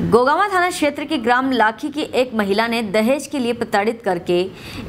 गोगामा थाना क्षेत्र के ग्राम लाखी की एक महिला ने दहेज के लिए प्रताड़ित करके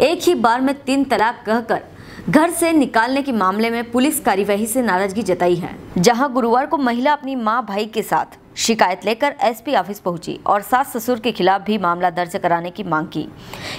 एक ही बार में तीन तलाक कहकर घर से निकालने के मामले में पुलिस कार्यवाही से नाराज़गी जताई है, जहाँ गुरुवार को महिला अपनी माँ भाई के साथ शिकायत लेकर एसपी ऑफ़िस पहुँची और सास ससुर के खिलाफ भी मामला दर्ज कराने की मांग की।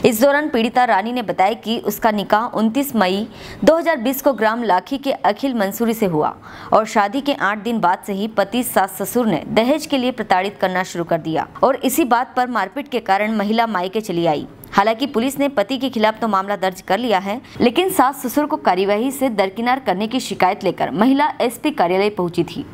इस दौरान पीड़िता रानी ने बताया कि उसका निकाह 29 मई 2020 को ग्राम लाखी के अखिल मंसूरी से हुआ और शादी के आठ दिन बाद से ही पति सास ससुर ने दहेज के लिए प्रताड़ित करना शुरू कर दिया और इसी बात पर मारपीट के कारण महिला मायके चली आई। हालाँकि पुलिस ने पति के खिलाफ तो मामला दर्ज कर लिया है लेकिन सास ससुर को कार्यवाही से दरकिनार करने की शिकायत लेकर महिला एसपी कार्यालय पहुँची थी।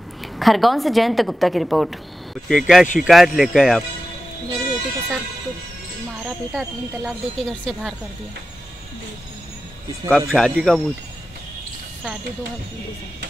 खरगोन से जयंत गुप्ता की रिपोर्ट। क्या शिकायत लेकर आप? मेरी बेटी को सर तो मारा पीटा तीन तलाक दे के घर से बाहर कर दिया। कब शादी कब हुई थी? शादी दो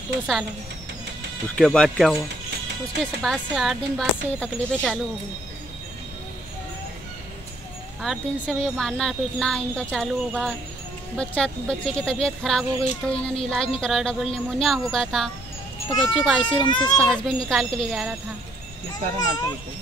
दो साल हो गए। उसके बाद क्या हुआ? उसके बाद से आठ दिन बाद से ये तकलीफें चालू हो गई। आठ दिन से ये मारना पीटना इनका चालू होगा। बच्चा बच्चे की तबीयत ख़राब हो गई तो इन्होंने इलाज नहीं कराया डबल निमोनिया हो गया था। तो बच्चे को आईसी रूम से इसका हस्बैंड निकाल के ले जा रहा था। किस कारण मारते थे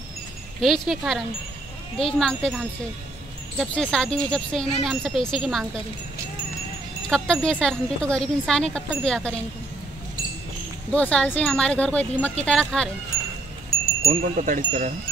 दहेज के कारण। दहेज मांगते थे हमसे। जब से शादी हुई जब से इन्होंने हमसे पैसे की मांग करी। कब तक दे सर? हम भी तो गरीब इंसान है कब तक दिया करें इनको? दो साल से हमारे घर को दीमक की तरह खा रहे कौन कौन प्रताड़ित कर रहा है?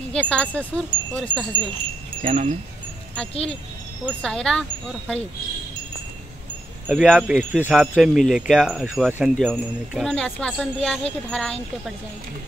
इनके सास ससुर और इसका हस्बैंड क्या नाम है? अकील और सायरा और फरीद अभी आप एसपी साहब से मिले क्या आश्वासन दिया उन्होंने क्या? उन्होंने आश्वासन दिया है कि धारा इन पे पड़ जाएगी।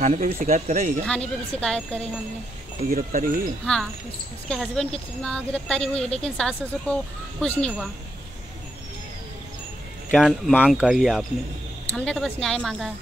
थाने पे भी शिकायत कराई क्या? थाने पे भी शिकायत करें हमने। कोई गिरफ्तारी हुई हाँ? उसके हस्बैंड की गिरफ्तारी हुई लेकिन सास ससुर को कुछ नहीं हुआ। क्या मांग करी आपने? हमने तो बस न्याय मांगा है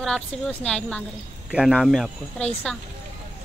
और आपसे भी बस न्याय मांग रहे क्या नाम है आपका? रईसा।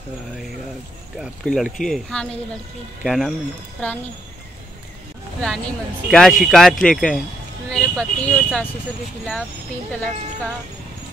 आपकी लड़की है? हाँ मेरी लड़की क्या नाम है? रानी। रानी मंसूर क्या शिकायत लेके आए? मेरे पति और सास ससुर के खिलाफ तीन तलाक का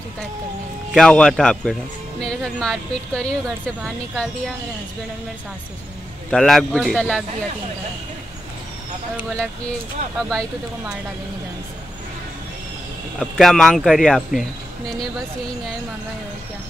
शिकायत करने आई। क्या हुआ था आपके साथ? मेरे साथ मारपीट करी और घर से बाहर निकाल दिया। मेरे हस्बैंड और मेरे सास ससुर तलाक भी और तलाक दिया तीन तलाक। और बोला कि अब आई तो तेको मार डालेंगे जान से। अब क्या मांग करी आपने? मैंने बस यही न्याय मांगा है और क्या।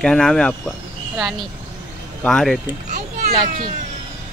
क्या नाम है आपका? रानी। कहाँ रहते? लाखी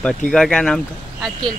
पति का क्या नाम था? अकिल।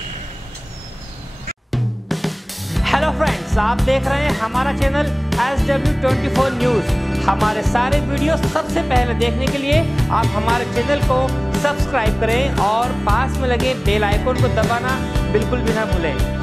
हेलो फ्रेंड्स आप देख रहे हैं हमारा channel S W twenty four news हमारे सारे वीडियो सबसे पहले देखने के लिए आप हमारे चैनल को सब्सक्राइब करें और पास में लगे बेल आइकोन को दबाना बिल्कुल भी ना भूलें।